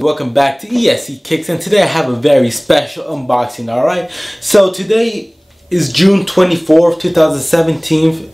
guys welcome back to ESC Kicks and today I have a very special unboxing alright? So today is June 24th 2017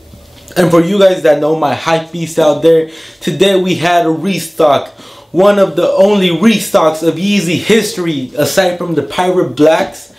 and for you guys that know my hype beast out there today we had a restock one of the only restocks of Yeezy history aside from the Pirate Blacks.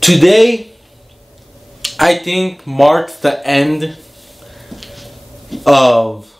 Today I think marks the end of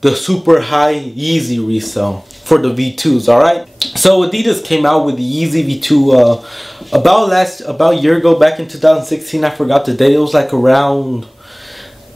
the super high Yeezy resale for the V2s, alright? So Adidas came out with the Yeezy V2 uh, about last, about a year ago, back in 2016, I forgot the date, it was like around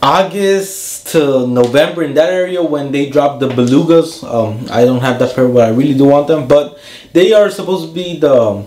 August to November in that area when they dropped the Belugas. Um, I don't have that pair, but I really do want them, but they are supposed to be the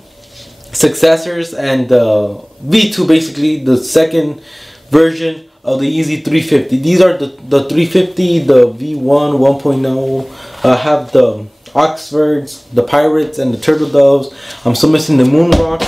successors and the V2 basically, the second version of the Yeezy 350. These are the, the 350, the V1 1.0. I have the Oxfords, the Pirates, and the Turtle Doves. I'm still missing the Moon Rocks,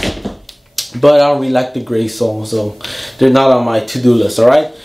but I don't really like the Gray Soul, so they're not on my to-do list, alright?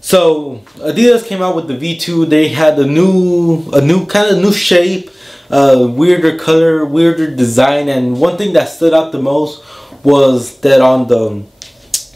So Adidas came out with the V2. They had a new, a new kind of new shape, uh, weirder color, weirder design, and one thing that stood out the most was that on the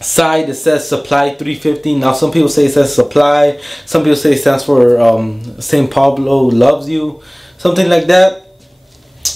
side it says supply 350 now some people say it says supply. Some people say it stands for um, St. Pablo loves you. Something like that.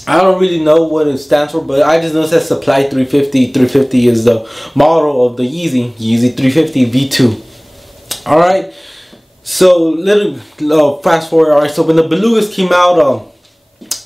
I don't really know what it stands for but I just know it says supply 350 350 is the model of the Yeezy. Yeezy 350 V2 alright so little uh, fast forward. Alright so when the Belugas came out um,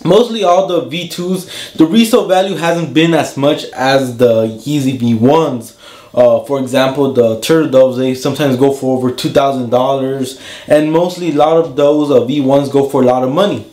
mostly all the V2s the resale value hasn't been as much as the Yeezy V1s uh, for example, the turtle doves they sometimes go for over two thousand dollars, and mostly a lot of those uh, V1s go for a lot of money.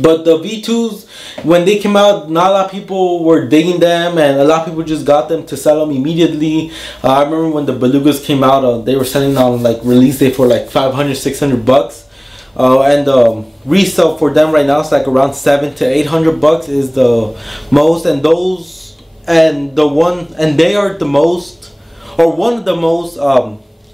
But the V2s, when they came out, not a lot of people were digging them, and a lot of people just got them to sell them immediately. Uh, I remember when the Belugas came out, uh, they were selling on like release day for like 500, 600 bucks. Uh, and um, resale for them right now is like around seven to eight hundred bucks is the most, and those and the one and they are the most or one of the most um,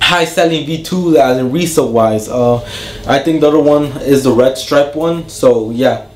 high selling V2 as in resale wise. Uh, I think the other one is the red stripe one. So yeah,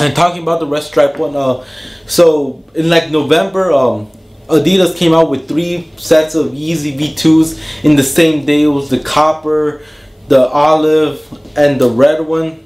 and talking about the red stripe one. Uh, so in like November, um, Adidas came out with three sets of Yeezy V2s in the same day. It was the copper, the olive, and the red one.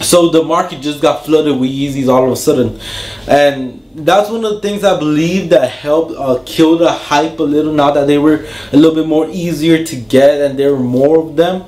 So the market just got flooded with Yeezys all of a sudden, and that's one of the things I believe that helped uh, kill the hype a little. Now that they were a little bit more easier to get, and there were more of them.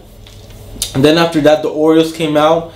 And then after that, the Oreos came out,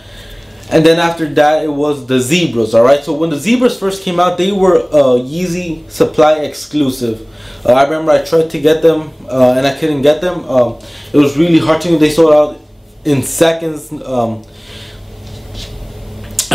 and then after that, it was the Zebras. All right. So when the Zebras first came out, they were uh, Yeezy Supply exclusive. Uh, I remember I tried to get them, uh, and I couldn't get them. Um, it was really hard to. They sold out in seconds. Um,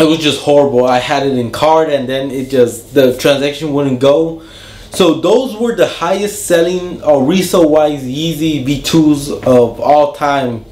it was just horrible. I had it in card and then it just the transaction wouldn't go. So those were the highest selling or uh, resale wise Yeezy V2s of all time.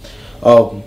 Um,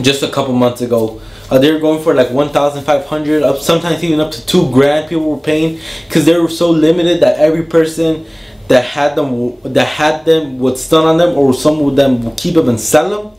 just a couple months ago. Uh, they were going for like 1,500 up, sometimes even up to two grand. People were paying because they were so limited that every person that had them that had them would stun on them, or some of them would keep them and sell them.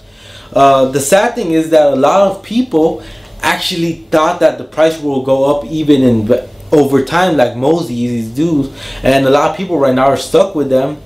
Uh, the sad thing is that a lot of people actually thought that the price will go up even in over time like most these do and a lot of people right now are stuck with them.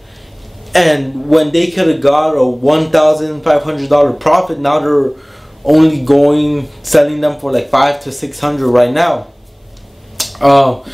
And when they could have got a $1,500 profit now they're only going selling them for like five to six hundred right now. Uh,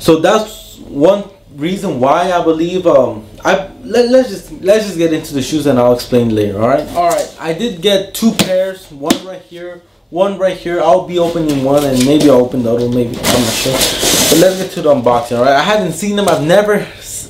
so that's one reason why I believe um I let, let's just let's just get into the shoes and I'll explain later all right? All right I did get two pairs one right here one right here. I'll be opening one and maybe I'll open the other. Maybe I'm not sure. But let's get to the unboxing. All right. I haven't seen them. I've never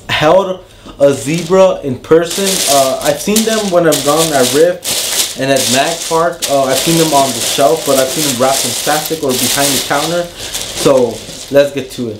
held a zebra in person. Uh, I've seen them when I've gone at Rift and at Mag Park. Uh, I've seen them on the shelf, but I've seen them wrapped in plastic or behind the counter. So let's get to it.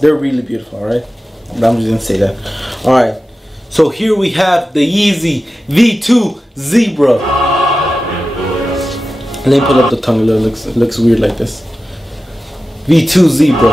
They're really beautiful. All right. I'm just gonna say that. All right. So here we have the Yeezy V2 Zebra. Let me put up the tongue. It looks it looks weird like this. V2 Zebra.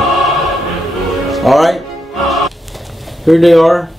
All right. Here they are.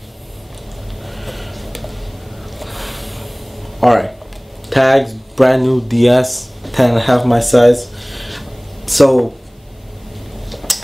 All right. Tags, brand new DS 10 and a half my size. So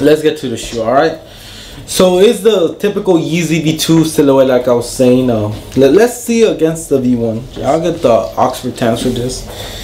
let's get to the shoe, alright? So it's the typical Yeezy V2 silhouette like I was saying. Uh, let, us see against the V1. I'll get the Oxford Tans for this.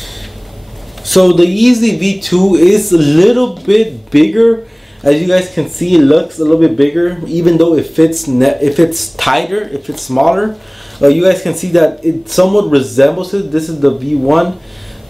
So the Yeezy V2 is a little bit bigger. As you guys can see, it looks a little bit bigger, even though it fits if it's tighter, if it's smaller. Uh, you guys can see that it somewhat resembles it. This is the V1,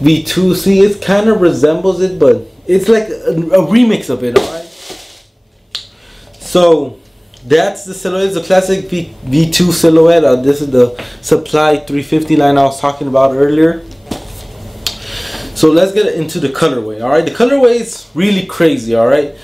V2. See, it kind of resembles it, but it's like a, a remix of it, alright? So that's the silhouette. It's a classic v, V2 silhouette. Uh, this is the Supply 350 line I was talking about earlier. So let's get into the colorway. All right, the colorway is really crazy. All right,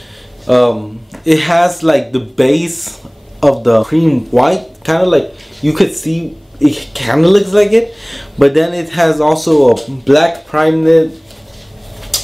um, it has like the base of the cream white, kind of like you could see. It kind of looks like it, but then it has also a black prime knit,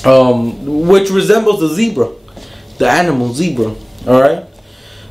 um, which resembles the zebra, the animal zebra. All right.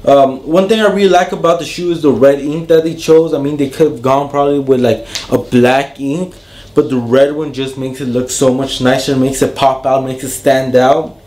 Um, one thing I really like about the shoe is the red ink that they chose. I mean, they could have gone probably with like a black ink, but the red one just makes it look so much nicer, makes it pop out, makes it stand out.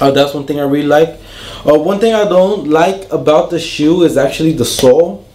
Uh, that's one thing I really like. Uh, one thing I don't like about the shoe is actually the sole.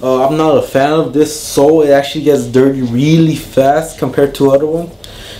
Uh, I'm not a fan of this sole. It actually gets dirty really fast compared to other ones.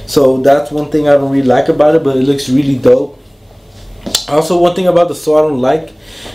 So that's one thing I don't really like about it, but it looks really dope. Also, one thing about the sole I don't like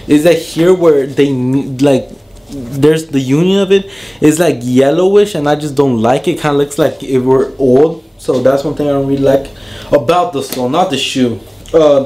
is that here where they like there's the union of it is like yellowish and I just don't like it. Kind of looks like it were old. So that's one thing I don't really like about the sole not the shoe. Uh,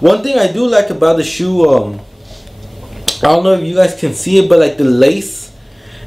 one thing I do like about the shoe um I don't know if you guys can see it but like the lace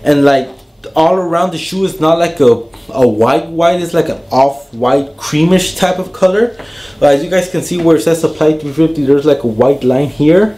and like all around the shoe is not like a a white white. It's like an off white creamish type of color. As you guys can see where it says supply 350 there's like a white line here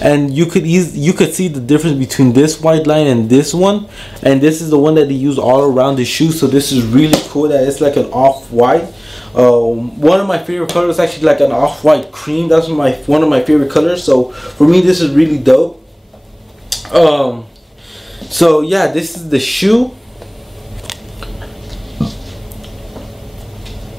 and you could easily you could see the difference between this white line and this one. And this is the one that they use all around the shoe. So this is really cool that it's like an off-white. Um, one of my favorite colors actually like an off-white cream. That's my one of my favorite colors. So for me this is really dope. Um so yeah this is the shoe.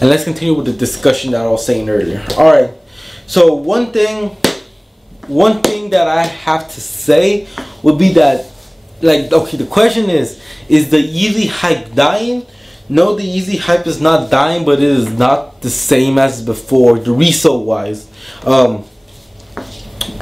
And let's continue with the discussion that I was saying earlier. All right so one thing, one thing that I have to say would be that, like, okay, the question is, is the Yeezy hype dying? No, the Yeezy hype is not dying, but it is not the same as before, the resale wise. Um,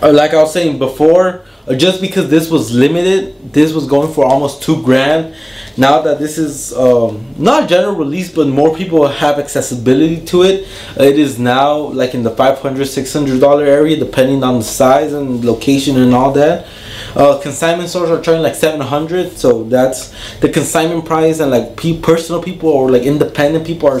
uh, like I was saying before, uh, just because this was limited, this was going for almost two grand now that this is um, not general release but more people have accessibility to it it is now like in the 500 600 dollar area depending on the size and location and all that. Uh, consignment stores are charging like 700 so that's the consignment price and like pe personal people or like independent people are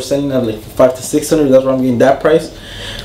selling at like 5 to 600 that's why i'm getting that price.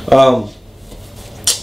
Um,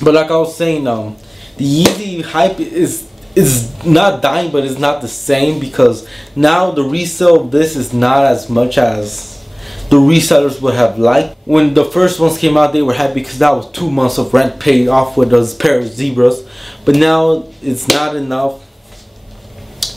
but like i was saying um, the Yeezy hype is is not dying but it's not the same because now the resale of this is not as much as the resellers would have liked. When the first ones came out they were happy because that was two months of rent paid off with those pair of zebras. But now it's not enough.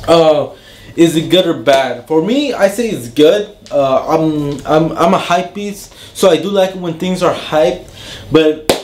Uh is it good or bad? For me i say it's good. Uh i'm i'm i'm a hype beast so i do like when things are hyped but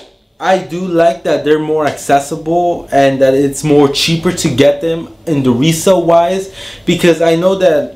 I do like that they're more accessible and that it's more cheaper to get them in the resale wise because I know that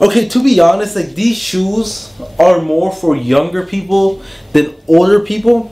okay to be honest like these shoes are more for younger people than older people.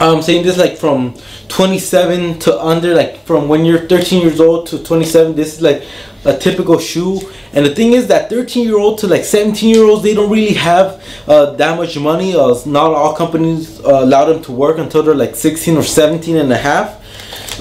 I'm saying this like from 27 to under like from when you're 13 years old to 27 this is like a typical shoe. And the thing is that 13 year old to like 17 year olds they don't really have uh, that much money. Uh, not all companies uh, allow them to work until they're like 16 or 17 and a half.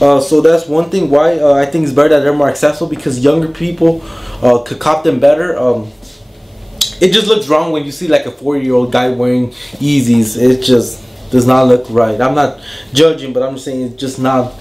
Uh, so that's one thing why uh, I think it's better that they're more accessible because younger people uh, could cop them better. Um, it just looks wrong when you see like a four year old guy wearing Yeezys. It just does not look right. I'm not judging but I'm saying it's just not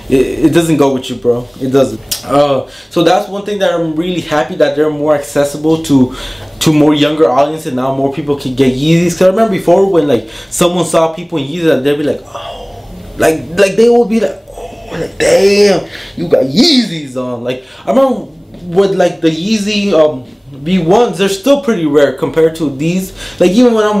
it, it doesn't go with you bro. It doesn't. Uh, so that's one thing that i'm really happy that they're more accessible to to more younger audience and now more people can get yeezys. Because i remember before when like someone saw people in yeezys they'd be like oh like like they will be like oh like damn you got yeezys on. Like i remember with like the yeezy um V1s, they're still pretty rare compared to these. Like even when I'm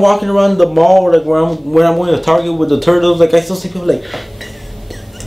walking around the mall like where I'm when I'm going to Target with the turtles, like I still see people like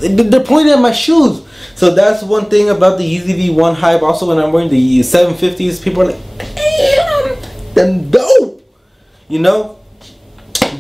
they're pointing at my shoes. So that's one thing about the Yeezy V1 hype. Also, when I'm wearing the 750s, people are like, damn, them dope. You know?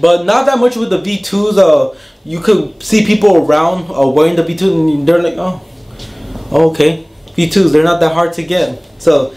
But not that much with the V2s. Uh, you could see people around uh, wearing the V2 and they're like, oh, okay. V2s, they're not that hard to get. So,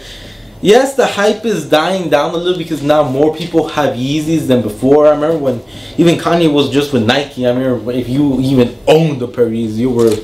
yes, the hype is dying down a little because now more people have Yeezys than before. I remember when even Kanye was just with Nike. I remember if you even owned a pair of Yeezys, you were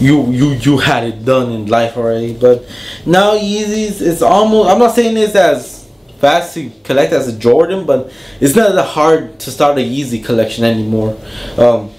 you you you had it done in life already. But now Yeezys, it's almost. I'm not saying it's as fast to collect as a Jordan, but it's not that hard to start a Yeezy collection anymore. Um,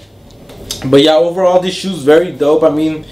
but yeah, overall, this shoe's very dope. I mean,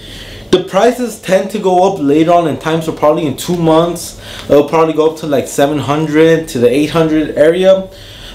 the prices tend to go up later on in time, so probably in two months, it'll probably go up to like 700 to the 800 area.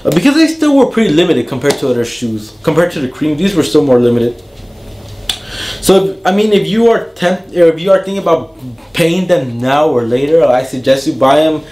Uh, because they still were pretty limited compared to other shoes. Compared to the cream, these were still more limited. So I mean, if you are temp, if you are thinking about paying them now or later, I suggest you buy them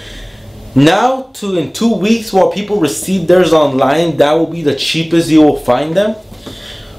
now to in two weeks while people receive theirs online. That will be the cheapest you will find them.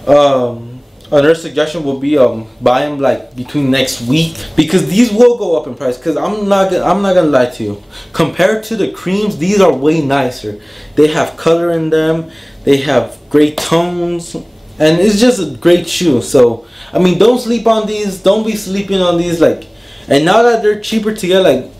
Um, another suggestion would be um buy them like between next week. Because these will go up in price. Because i'm not gonna i'm not gonna lie to you. Compared to the creams these are way nicer. They have color in them. They have great tones. And it's just a great shoe. So i mean don't sleep on these. Don't be sleeping on these like and now that they're cheaper to get like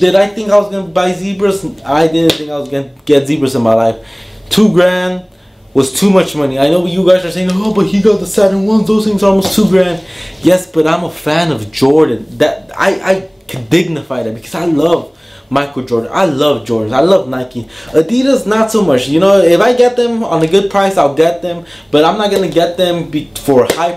did i think i was gonna buy zebras? I didn't think i was gonna get zebras in my life. Two grand was too much money. I know you guys are saying, oh, but he got the Saturn ones. Those things are almost two grand. Yes, but I'm a fan of Jordan. That I I can dignify that because I love Michael Jordan. I love Jordans. I love Nike. Adidas, not so much. You know, if I get them on a good price, I'll get them. But I'm not gonna get them for a high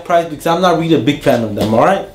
price because I'm not really a big fan of them. All right.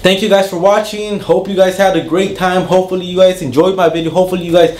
Thank you guys for watching. Hope you guys had a great time. Hopefully you guys enjoyed my video. Hopefully you guys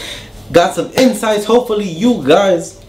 got some insights. Hopefully you guys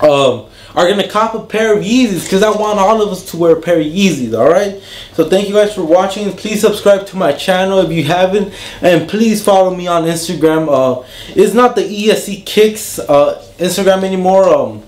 um, are gonna cop a pair of Yeezys because I want all of us to wear a pair of Yeezys. All right. So thank you guys for watching. Please subscribe to my channel if you haven't, and please follow me on Instagram. Uh, it's not the ESC Kicks uh, Instagram anymore. Um,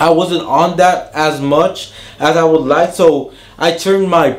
I wasn't on that as much as I would like, so I turned my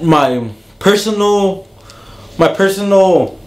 my personal my personal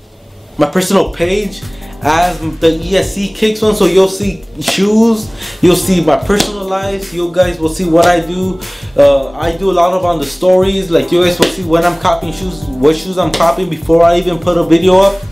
my personal page as the ESC kicks on. so you'll see shoes you'll see my personal life you guys will see what I do. Uh, I do a lot of on the stories like you guys will see when I'm copying shoes what shoes I'm copying before I even put a video up.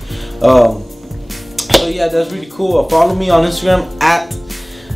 Um, so yeah that's really cool. Uh, follow me on Instagram at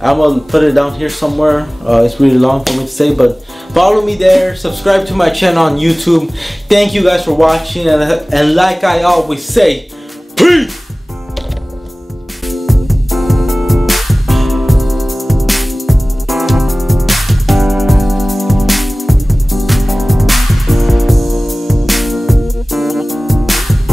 I'm gonna put it down here somewhere. Uh, it's really long for me to say but follow me there. Subscribe to my channel on YouTube. Thank you guys for watching and, and like I always say peace